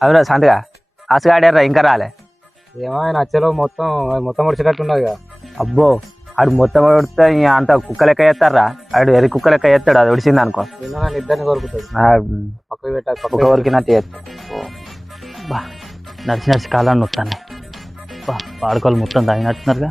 అవునా సంతగా ఆసగాడారా ఇంకా రాలే. ఏమో ఆయన అచ్చలో మొత్తం మొత్తం ముడిచేటట్టు ఉన్నది కదా అబ్బో ఆడు మొత్తం ఇంక అంత కుక్క లెక్క చేస్తారా ఆడు ఎరి కుక్క లెక్క చేస్తాడు అది ఒడిసింది అనుకో. నిన్న ఇద్దరిని కోరుకుతుంది ఆ, పక్కకు పెట్టాలి కుక్క కొరికినట్టు చేస్తాడు బా నడిచి నడిచి కాలాన్ని వస్తాను బా పాడుకోవాలి మొత్తం తాగినట్టున్నారుగా.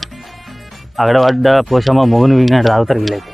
అక్కడ పడ్డ పోషమ్మ మొగుని వింగినట్టు తాగుతారు వీళ్ళైతే.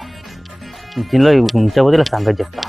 దీనిలో ఇలా సంగతి చెప్తా.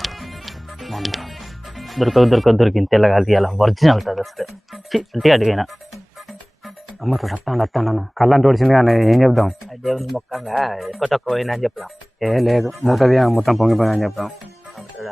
దొరకదు దొరకదు దొరికింది తెల్లగాలి అలా ఒరిజినల్ అసలు అంటే అడిగినా అమ్మతో వస్తాను వస్తాను అన్న కళ్ళని తోడిసింది కానీ ఏం చెప్దాం దేవుని మొక్కంగా ఎక్కువ తక్కువ పోయిందని చెప్తాం ఏ లేదు మూతది మొత్తం పొంగిపోయిందని చెప్దాం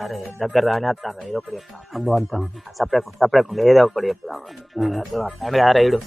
అరే దగ్గర రాని వస్తాను ఏదో ఒకటి చెప్తాం సపరేట్ సపరేట్ ఏదో ఒకటి చెప్తాం ఆరాయుడు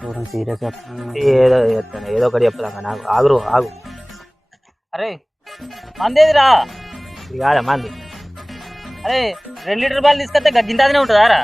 దూరం సీరియస్ ఏదో చెప్తాను ఏదో ఒకటి చెప్తాం నాకు ఆగురు ఆగు అరే మందేదిరా ఇది కాదా మంది అరే రెండు లీటర్ పాలు తీసుకొస్తే గింతాదనే ఉంటుందా రా?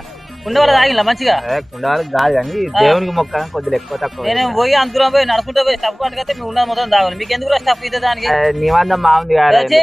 వాళ్ళ తాగిలా మంచిగా? కుండాలు కాదు కానీ దేవునికి మొక్క కొద్దిగా ఎక్కువ తక్కువ నేనేం పోయి అంతురా పోయి నడుచుకుంటూ పోయి స్టఫ్ పట్టుకొస్తే మీ ఉన్నది మొత్తం తాగాలి మీకు ఎందుకు స్టఫ్ అయితే దానికి? నీ మందం బాగుంది కదా ఛీ,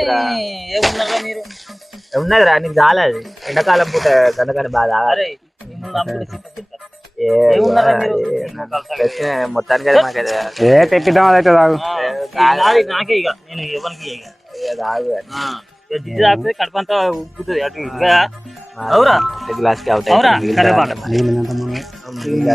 ఏమున్నారా మీరు? ఉన్నది రా నీకు చాలా అది. ఎండాకాలం పూట గందకాని బాగా అరే మీరు? మొత్తానికి ఏ తెప్పిద్దాం అదైతే తాగు. ఇది నాకే ఇక. నేను ఎవరికి జిడ్డు తాగితే కడుపంతా ఉబ్బుతుంది అటు ఇటుగా అవురా? అవుతాయి అవురా?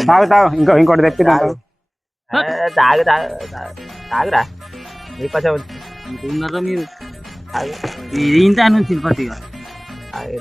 తాగు తాగు ఇంకో ఇంకోటి తాగు. తాగు. తాగు. తాగురా. ఇంకా ఉన్నారా మీరు. ఇది ఇంత నుంచి తిరుపతి.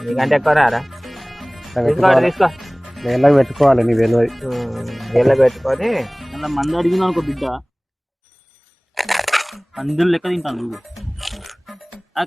నీకంటే ఎక్కువ రారా? తీసుకో వేళ్ళకి పెట్టుకోవాలి నీ తెలియదు నీళ్ళకి పెట్టుకొని మళ్ళీ మంది అడిగిన అనుకో బిడ్డ. అందులో లెక్క తింటాను నువ్వు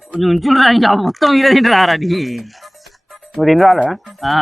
కొంచెం ఉంచురా ఇంకా మొత్తం మీరే తింటారా నువ్వు తినరాలే ఆ.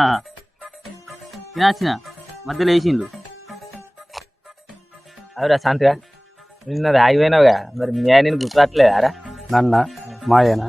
తినచ్చిన మధ్యలో వేసిండు అవురా శాంతిగా. నిన్న రాగిపోయినావుగా మరి మీ ఆయన గుర్తురాట్లేదారా నన్న మాయేనా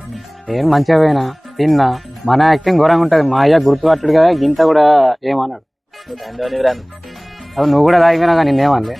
ఏం మంచిగా పోయినా తిన్నా. మన యాక్టింగ్ ఘోరంగా ఉంటది. మా అయ్య గుర్తుపట్టుడు కదా గింత కూడా ఏమన్నాడు దాంట్లోని రాను అవి నువ్వు కూడా తాగిపోయినా కానీ నేనేమనలే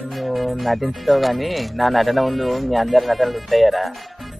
నువ్వు నటించుతావు కానీ నా నటన ముందు మీ అందరి నటనలు ఉంటాయారా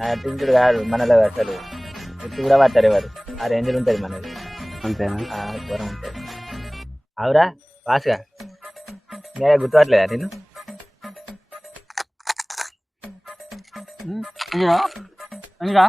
నటించుడు కాదు మనలో అసలు. గుర్తు కూడా పట్టారు ఎవరు. ఆ రేంజ్లు ఉంటుంది మనది. అంతేనా? ఆ ఘోరం ఉంటుంది. అవురా వాసుగా. నేను గుర్తుపట్టలేదా నేను అంజరా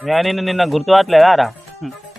నేను నిన్ను నిన్న గుర్తుపట్టలేదా రా?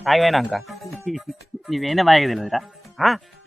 తాగిపోయినాక నీవేనా మాయక తెలియదురా.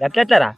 ఎట్లెట్లరా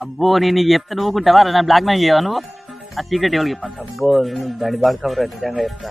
అబ్బో నేను నీకు చెప్తే నువ్వుకుంటావా నా బ్లాక్ మెయిల్ చేయవా నువ్వు? ఆ సీక్రెట్ ఎవరికి చెప్పాలి? అబ్బో నువ్వు దండి బాడుకోవరా నిజంగా చెప్తా.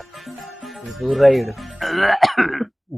దూరయ్యుడు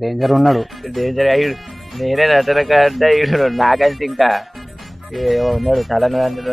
డేంజర్ ఉన్నాడు. డేంజర్ అయ్యుడు నేనే నటన కంటే ఈడు నాకంటే ఇంకా. ఉన్నాడు. తల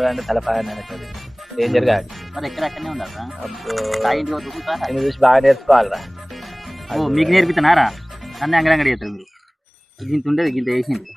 అంటే తల పాడు డేంజర్ కాదు మరి ఎక్కడ అక్కడనే దూకుతా నేను చూసి బాగా నేర్చుకోవాలరా. ఓ మీకు నేర్పుతున్నారా నన్ను అంగడంగడి చేస్తారు మీరు. గింత ఉండేది గింత వేసింది.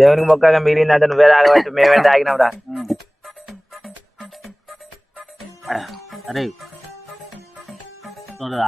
దేవునికి మొక్కగా మిగిలిందంటే నువ్వే తాగబట్టి మేమే తాగినాంరా అరే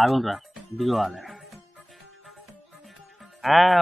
ఆగుండ్రా ఇంటికి పోవాలి.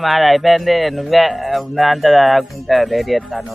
మాది అయిపోయింది నువ్వే ఉన్నదంతా తాగుకుంటా లేట్ చేస్తాను.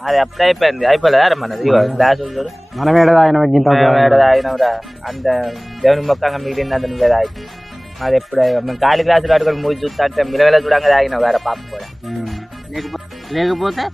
మాది అప్పుడే అయిపోయింది అయిపోలేదా మనది? ఇగో గ్లాసు చూడు. మనం ఏడ తాగిన గింత మేము ఏడ తాగినాంరా అంత దేవునికి మొక్కంగా మిగిలిందంత నువ్వే తాగి. మాది ఎప్పుడు మేము ఖాళీ గ్లాసులు పట్టుకొని మూసి చూస్తా అంటే మిలవెల చూడంగా తాగినావు కదా పాప కూడా. లేకపోతే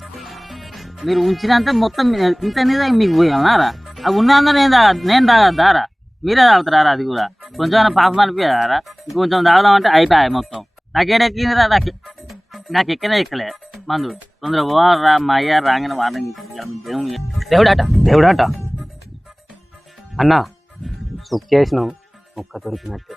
మీరు ఉంచినంత మొత్తం ఇంత మీద మీకు పోయాలన్నారా అవి ఉన్నంత నేను తాగ నేను తాగద్దారా మీరే తాగుతారా అది కూడా. కొంచెం పాపం అనిపించారా ఇంకొంచెం తాగుదామంటే అయిపోయాయి మొత్తం. నాకేడెక్కిందిరా నాకు నాకు ఎక్కనే ఎక్కలే. మందు. తొందర పోవాలరా మా అయ్య రాగానే ఇచ్చింది దేవుని. దేవుడాట. దేవుడాట. అన్న సుక్ చేసినాం ముక్క దొరికినట్టు.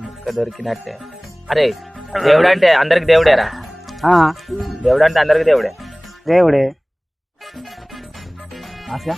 ముక్క దొరికినట్టే. అరే దేవుడు అంటే అందరికి దేవుడేరా ఆ, దేవుడు అంటే అందరికి దేవుడే. దేవుడే. ఆశగా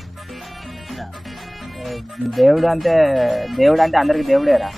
దేవుడు అంటే దేవుడు అంటే అందరికి దేవుడేరా.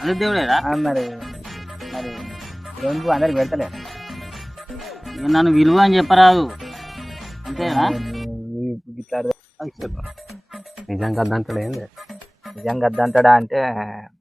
అందరు దేవుడేరా? మరి మరి దేవునికి అందరికి పెడతలే. నన్ను విలువ అని చెప్పరాదు. అంతేనా? నిజంగా అద్దంతడు ఏంది? నిజంగా అద్దంటాడా అంటే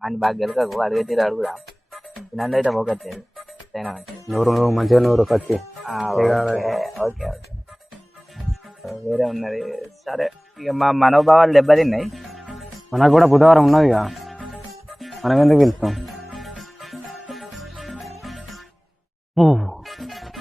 అని బాగా గెలకకు అడిగే తీరు అడుగుదా. నన్ను అయితే పోకట్లేదు. నూరు నూరు మంచిగా నూరు కత్తి? Okay okay. వేరే ఉన్నది. సరే ఇక మా మనోభావాలు దెబ్బతిన్నాయి. మనకు కూడా బుధవారం ఉన్నదిగా మనం ఎందుకు పిలుస్తాం? ఓ,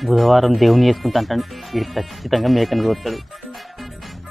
బుధవారం దేవుని చేసుకుంటా అంటాడు. వీడు ఖచ్చితంగా మేకను కోస్తాడు.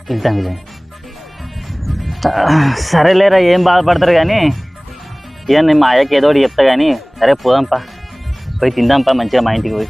వెళ్తాం ఇది సరేలేరా ఏం బాధపడతారు కానీ? ఇక నేను మా అయ్యకి ఏదో ఒకటి చెప్తా కానీ సరే పోదాంపా. పోయి తిందాంపా మంచిగా మా ఇంటికి పోయి.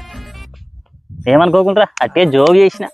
ఏమనుకోకుండా అట్టే జోగు చేసిన.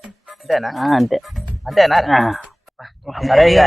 అంతేనా? ఆ, అంతే. అంతేనా? ఇక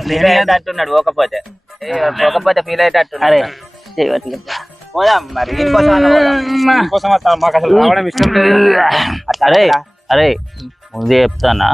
ఫీల్ అయ్యేటట్టున్నాడు పోకపోతే. పోకపోతే ఫీల్ అరే అయ్యేటట్టున్నాడు. చేయట్లేదు. పోదాం మరి దీనికోసం అన్నా పోదాం. కోసం వస్తా- మాకు అసలు రావడం ఇష్టం లేదు. అట్లా అరే. అరే ముందే చెప్తానా?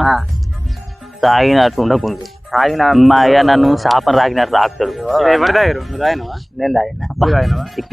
తాగినట్టు ఉండకూడదు. తాగిన మా అయ్య నన్ను శాపం రాకినట్టు రాకుతాడు ఎవరి దాయినవా నేను తాగిన.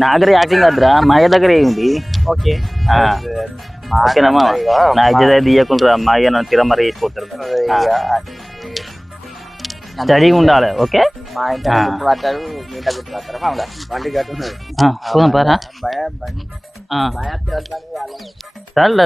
నా దగ్గర యాక్టింగ్ వద్దురా మా అయ్య దగ్గర ఏంది ఓకే. ఆ, ఓకేనా మామ? నా ఇజ్జత ఇవ్వకుండా మా అయ్య నన్ను తిరమర వేసిపోతాడు మరి. ఆ, స్టడీగా ఉండాలి ఓకే? పోదాం పారా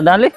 దాని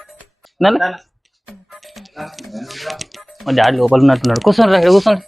మా డాడీ లోపల ఉన్నట్టున్నాడు. కూర్చోండి రా, ఇక్కడ కూర్చోండి.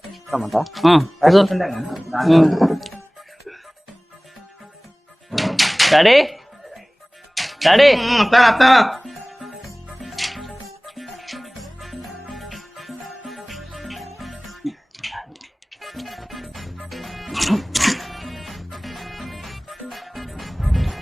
డాడీ? డాడీ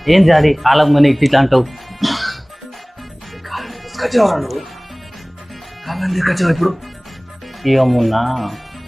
ఏం డాడీ కాలం మని ఇట్లా ఇట్లా అంటావు. ఇప్పుడు? ఇక మొన్న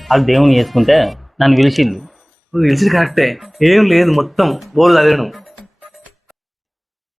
వాళ్ళు దేవుని చేసుకుంటే నన్ను పిలిచిండు నువ్వు తెలిసింది కరెక్టే. ఏం లేదు మొత్తం బోరు చదివాను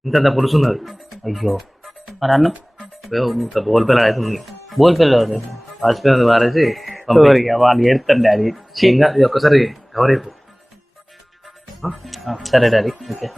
ఇంత పులుసు ఉన్నది. అయ్యో. మరి అన్నం? ఇంత బోల్ పిల్లలు అయితే ఉంది బోల్ పిల్లలు వాచిపోయినది వారేసి. వాళ్ళు ఏడుతారు డాడీ. ఒక్కసారి కవర్ అయిపో. సరే డాడీ ఓకే.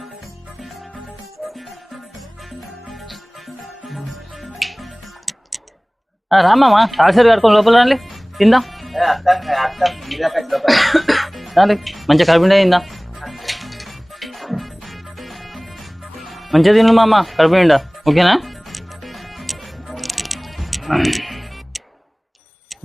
రామ్మా తాల్సరి కడుకొని లోపల రండి. తిందాం. రండి. మంచిగా కడుపుండే తిందాం. మంచిగా తిను మామ కడుపుండా ఓకేనా?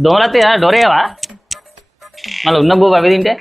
దోమలతే డోరేవా మళ్ళీ ఉన్న బువ్వ అవి తింటే.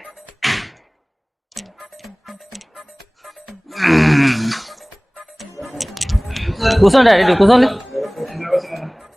కూర్చోండి కూర్చోండి.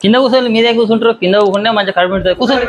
కింద కూర్చోండి మీదే కూర్చుంటారు కింద కూకుండా మంచిగా కడుపుతుంది కూర్చోండి.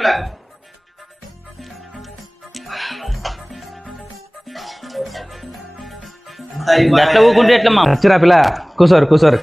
ఎట్లా కూకుంటే ఎట్లా మా వచ్చిరా పిల్ల కూసోరు కూసోరు.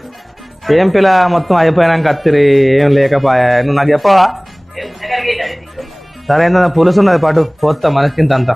ఏం పిల్ల మొత్తం అయిపోయినాక అత్తిరి ఏం లేకపోయా? నువ్వు నాకు చెప్పవా? సరే ఏంటన్నా పులుసు ఉన్నది పాటు పోతా మనకింత అంతా.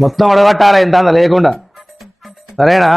మొత్తం ఉడగొట్టాలా ఇంత అంత లేకుండా? సరేనా?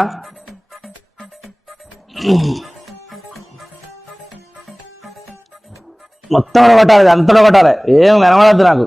మొత్తం ఉడగొట్టాలి అంత ఉడగొట్టాలి ఏం కనబడద్దు నాకు.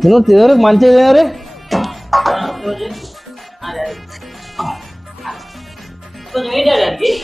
తిను తినరు మంచిగా తినరు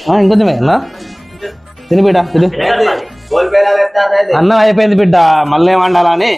ఆ, ఇంకొంచెమే అన్నా? తిని బిడ్డ తిను. అన్నం అయిపోయింది బిడ్డ మళ్ళీ ఏమండాలా అని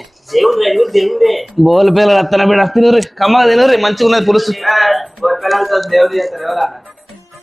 బోల్ పిల్లలు ఎత్తన బిడ్డ తినరు కమ్మగా తినరు మంచిగా ఉన్నది పులుసు?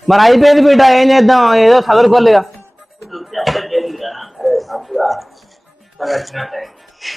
మరి అయిపోయింది బిడ్డ ఏం చేద్దాం? ఏదో చదువుకోలేగా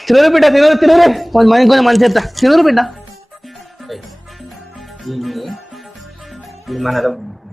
తినరు బిడ్డ తినరు తినరు కొంచెం మంచి కొంచెం మంచి ఎత్తా తినరు బిడ్డ.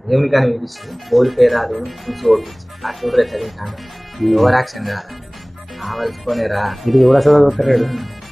దేవుని కానీ పిలిచి బోల్ పేరాలు చూసి ఓడించి ఆ చూడరే చదివించాను ఓవర్ యాక్షన్ కాదు. కావలసుకొని రా ఇది కూడా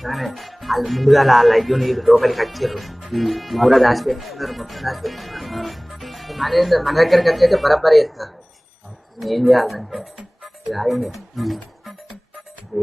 కానీ వాళ్ళు ముందుగా వాళ్ళ అయ్యో నీళ్ళు లోపలికి వచ్చారు కూడా దాచిపెట్టుకున్నారు మొత్తం దాచిపెట్టుకున్నారు. మన మన దగ్గరికి వచ్చైతే బరబ్బరి చేస్తారు. ఏం చేయాలంటే ఆగింది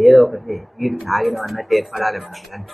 ఏదో ఒకటి వీడు తాగిన అన్నట్టు ఏర్పడాలి మనం కానీ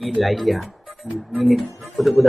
వీళ్ళు అయ్యా వీడిని తుక్కు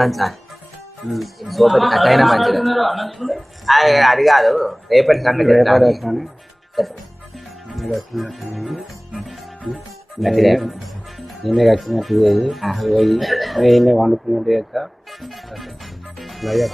సోపతి కట్ అయినా మంచిది. అది కాదు రేపటి సంగతి. నేనే వచ్చినట్టు చేయి పోయి. నేనే వండుకున్నట్టు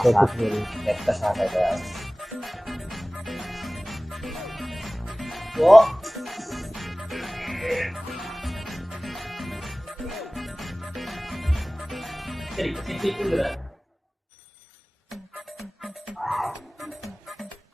కూర్చోరు. ఎట్ట సాగు అవుతుందా?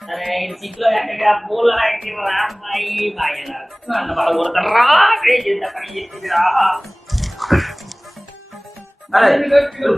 అరే సిక్కులో ఎక్కగా పూల అమ్మాయి బాగా నన్ను బాగా కొడతారా పని చేసిందిరా అరే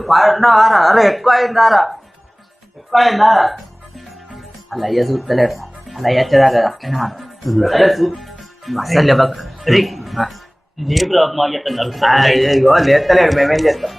పడినారా అరే ఎక్కువ అయిందారా ఎక్కువ అయిందారా అలా అయ్య చూస్తలేరు అలా అయ్య వచ్చేదాకా అట్లనే మాట అరే చూ అసలు లేవక్ లేపురా మా యొక్క నడుపుతా ఇగో లేస్తలేడు మేమేం చేస్తాం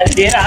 అదేరా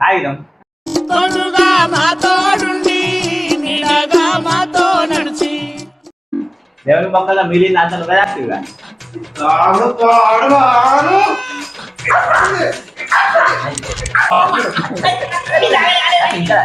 తాగినాం. దేవుని పక్కన మిగిలిన అసలు కదా యాక్టివ్గా ఇంకా ఇంకా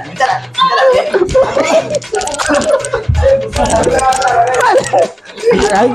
ఏం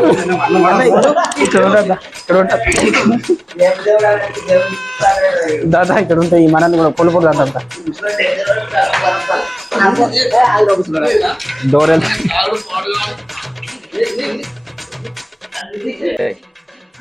దేవుడు దేవుని దాదా ఇక్కడ ఉంటాయి ఈ మనల్ని కూడా పొలు దాదా డోరెల్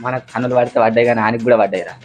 మనకు కన్నులు పడితే పడ్డాయి కానీ ఆయనకి కూడా పడ్డాయి రా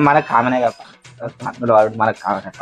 మనకు కామనే కదా పడు మనకు కామనే